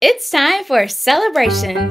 It's time for celebration.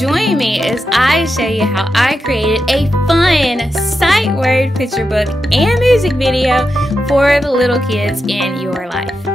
Join me as I show you how I created a fun sight word picture book and music video for the little kids in your life.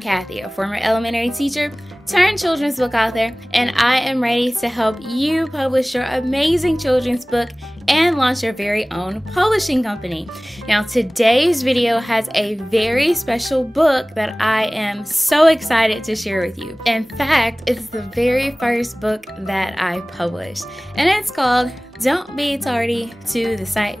Kathy, a former elementary teacher turned children's book author, and I am ready to help you publish your amazing children's book and launch your very own publishing company. Now, today's video has a very special book that I am so excited to share with you. In fact, it's the very first book that I published, and it's called Don't Be Tardy to the Sight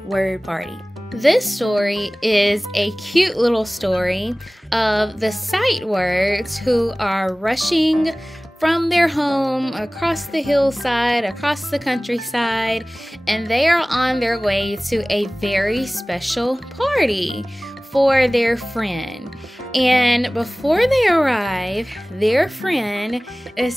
Word Party. This story is a cute little story of the sight words who are rushing from their home across the hillside, across the countryside, and they are on their way to a very special party for their friend. And before they arrive, their friend is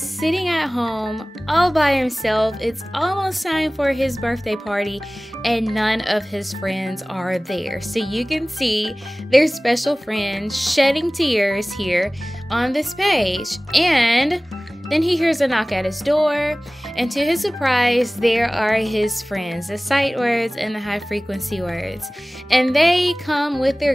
sitting at home all by himself. It's almost time for his birthday party, and none of his friends are there. So you can see their special friend shedding tears here on this page. And then he hears a knock at his door, and to his surprise, there are his friends, the sight words and the high frequency words. And they come with their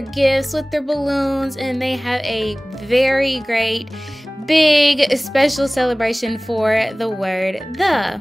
gifts, with their balloons, and they have a very great, big, special celebration for the word the.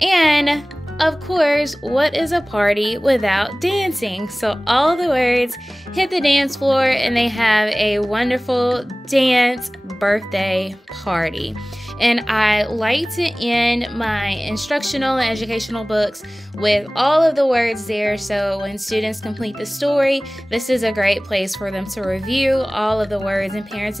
And of course, what is a party without dancing? So all the words hit the dance floor and they have a wonderful dance birthday party. And I like to end my instructional and educational books with all of the words there. So when students complete the story, this is a great place for them to review all of the words, and parents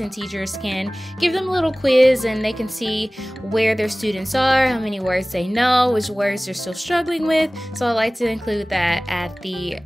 and teachers can give them a little quiz and they can see where their students are, how many words they know, which words they're still struggling with. So I like to include that at the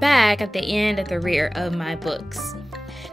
back, at the end, at the rear of my books.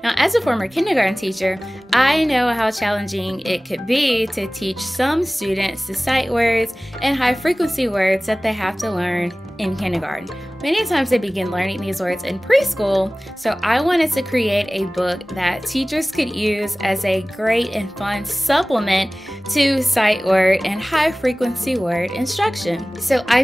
Now, as a former kindergarten teacher, I know how challenging it could be to teach some students the sight words and high frequency words that they have to learn in kindergarten. Many times they begin learning these words in preschool, so I wanted to create a book that teachers could use as a great and fun supplement to sight word and high frequency word instruction. So I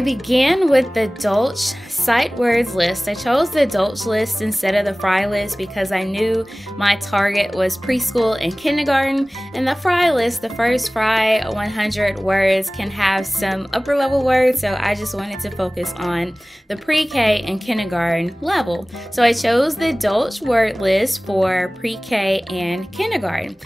began with the Dolch sight words list. I chose the Dolch list instead of the Fry list because I knew my target was preschool and kindergarten. And the Fry list, the first Fry 100 words, can have some upper level words, so I just wanted to focus on the pre K and kindergarten level. So I chose the Dolch word list for pre K and kindergarten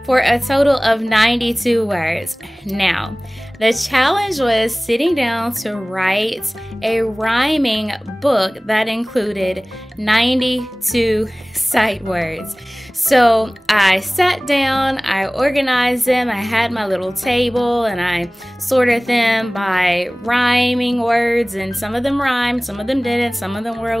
for a total of 92 words. Now, the challenge was sitting down to write a rhyming book that included 92 sight words. So I sat down, I organized them, I had my little table, and I sorted them by rhyming words, and some of them rhymed, some of them didn't, some of them were a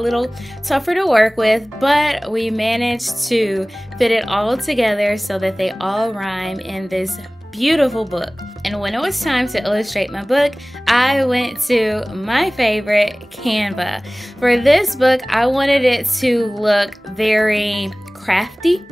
little tougher to work with, but we managed to fit it all together so that they all rhyme in this beautiful book. And when it was time to illustrate my book, I went to my favorite, Canva. For this book, I wanted it to look very crafty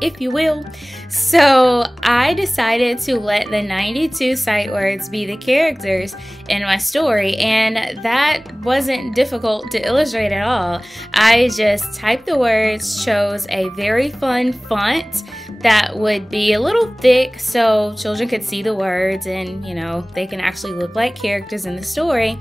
if you will. So I decided to let the 92 sight words be the characters in my story, and that wasn't difficult to illustrate at all. I just typed the words, chose a very fun font that would be a little thick so children could see the words and you know they can actually look like characters in the story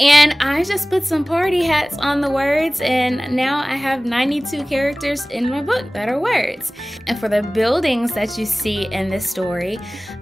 and I just put some party hats on the words and now I have 92 characters in my book that are words and for the buildings that you see in this story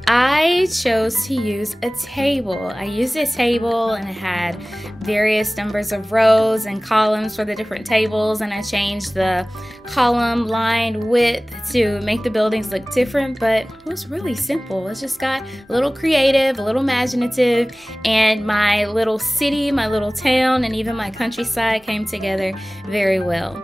I chose to use a table I used a table and it had various numbers of rows and columns for the different tables and I changed the column line width to make the buildings look different, but it was really simple. It just got a little creative, a little imaginative, and my little city, my little town, and even my countryside came together very well.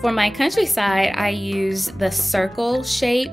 For my countryside, I use the circle shape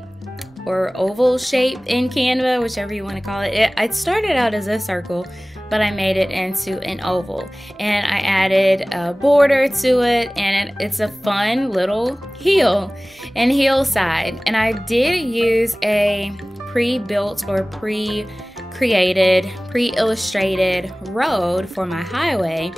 or oval shape in Canva, whichever you want to call it. it. It started out as a circle, but I made it into an oval. And I added a border to it, and it's a fun little heel and heel side. And I did use a pre-built or pre created, pre illustrated road for my highway.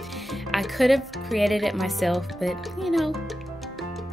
I could have created it myself, but you know,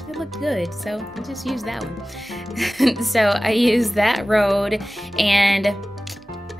it looked good, so I just used that one. so I used that road and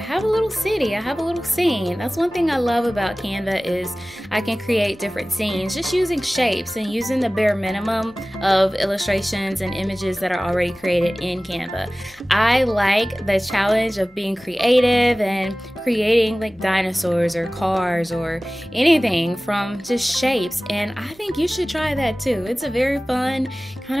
have a little city, I have a little scene. That's one thing I love about Canva is I can create different scenes just using shapes and using the bare minimum of illustrations and images that are already created in Canva. I like the challenge of being creative and creating like dinosaurs or cars or anything from just shapes and I think you should try that too. It's a very fun, kind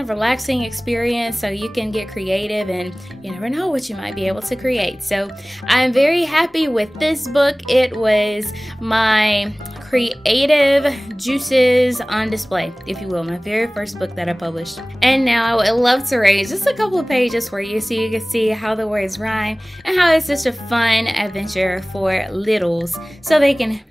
of relaxing experience so you can get creative and you never know what you might be able to create. So I'm very happy with this book. It was my creative juices on display, if you will, my very first book that I published. And now I would love to raise just a couple of pages for you so you can see how the words rhyme and how it's just a fun adventure for littles so they can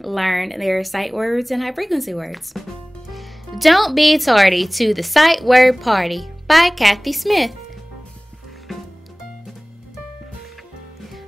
learn their sight words and high frequency words. Don't Be Tardy to the Sight Word Party by Kathy Smith.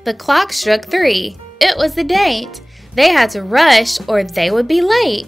The clock struck three. It was the date. They had to rush or they would be late.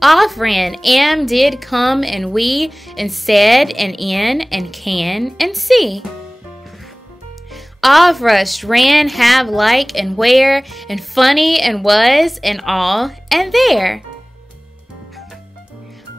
Off ran am, did, come, and we, and said, and in, and can, and see. Off rushed, ran, have, like, and where, and funny, and was, and all, and there.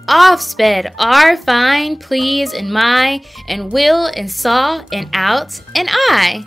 Off sped, are, fine, please, and my, and will, and saw, and out, and I.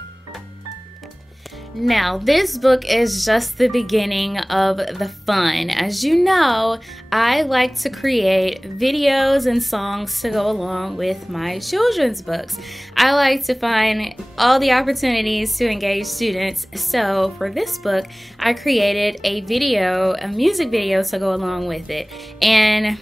Now, this book is just the beginning of the fun. As you know, I like to create videos and songs to go along with my children's books. I like to find all the opportunities to engage students. So, for this book, I created a video, a music video to go along with it. And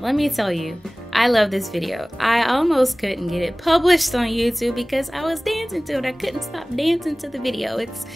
let me tell you, I love this video. I almost couldn't get it published on YouTube because I was dancing to it. I couldn't stop dancing to the video. It's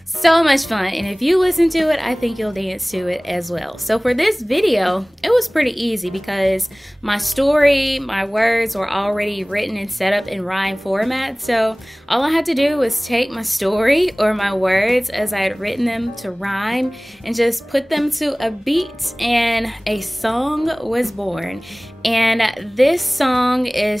so much fun. And if you listen to it I think you'll dance to it as well. So for this video it was pretty easy because my story my words were already written and set up in rhyme format. So all I had to do was take my story or my words as I had written them to rhyme and just put them to a beat and a song was born. And this song is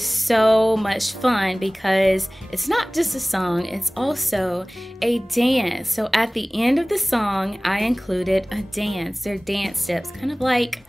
so much fun because it's not just a song, it's also a dance. So at the end of the song, I included a dance. They're dance steps, kind of like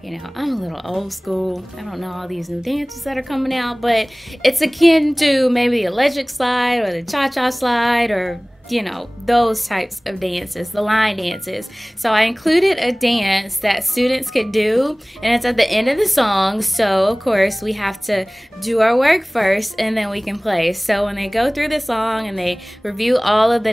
you know, I'm a little old school. I don't know all these new dances that are coming out, but it's akin to maybe the electric slide or the cha cha slide or you know, those types of dances, the line dances. So I included a dance that students could do, and it's at the end of the song. So, of course, we have to do our work first and then we can play. So, when they go through the song and they review all of the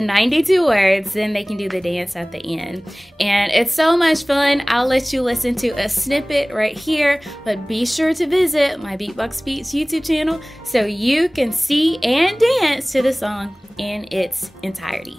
92 words, then they can do the dance at the end. And it's so much fun. I'll let you listen to a snippet right here, but be sure to visit my Beatbox Beats YouTube channel so you can see and dance to the song in its entirety.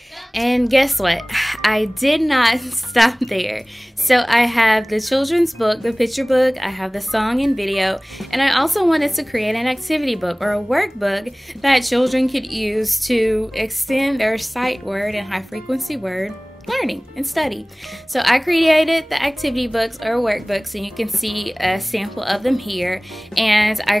And guess what? I did not stop there. So I have the children's book, the picture book, I have the song and video, and I also wanted to create an activity book or a workbook that children could use to extend their sight word and high frequency word learning and study. So I created the activity books or workbooks and you can see a sample of them here and I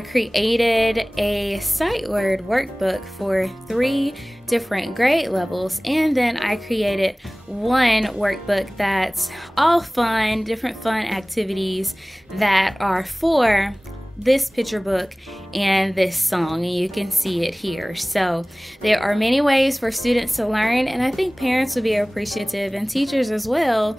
created a sight word workbook for three different grade levels and then I created one workbook that's all fun, different fun activities that are for this picture book and this song, and you can see it here. So there are many ways for students to learn, and I think parents would be appreciative and teachers as well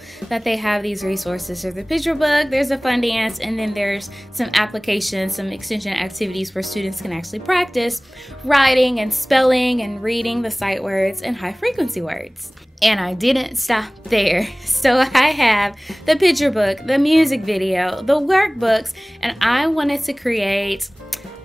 that they have these resources. There's the picture book, there's a fun dance, and then there's some applications, some extension activities where students can actually practice writing and spelling and reading the sight words and high frequency words. And I didn't stop there. So I have the picture book, the music video, the workbooks, and I wanted to create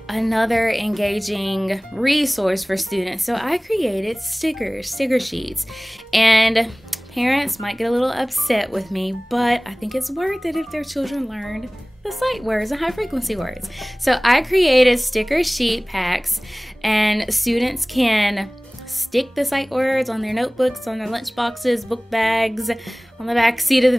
another engaging resource for students. So I created stickers, sticker sheets. And parents might get a little upset with me, but I think it's worth it if their children learned the sight words and high frequency words. So I created sticker sheet packs and students can stick the sight words on their notebooks, on their lunch boxes, book bags, on the back seat of the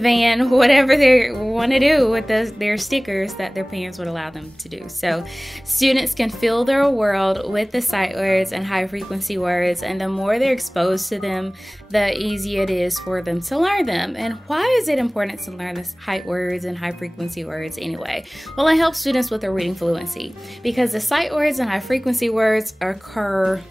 van, whatever they want to do with the, their stickers that their parents would allow them to do. So students can fill their world with the sight words and high frequency words, and the more they're exposed to them, the easier it is for them to learn them. And why is it important to learn the sight words and high frequency words anyway? Well, it helps students with their reading fluency because the sight words and high frequency words occur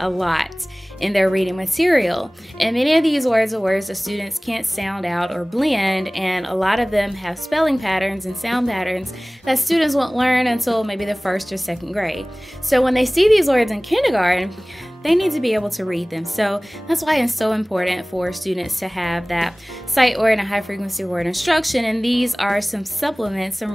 a lot in their reading material. And many of these words are words that students can't sound out or blend, and a lot of them have spelling patterns and sound patterns that students won't learn until maybe the first or second grade. So when they see these words in kindergarten, they need to be able to read them. So that's why it's so important for students to have that sight word and high frequency word instruction. And these are some supplements, some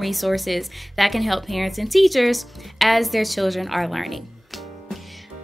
resources that can help parents and teachers as their children are learning.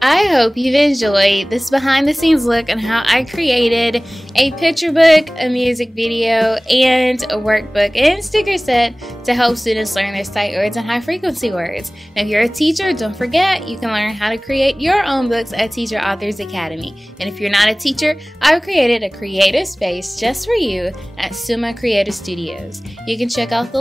I hope you've enjoyed this behind the scenes look on how I created a picture book, a music video, and a workbook and sticker set to help students learn their sight words and high frequency words. Now, if you're a teacher, don't forget you can learn how to create your own books at Teacher Authors Academy. And if you're not a teacher, I've created a creative space just for you at Suma Creative Studios. You can check out the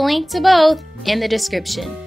link to both in the description.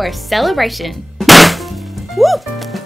For celebration. Woo!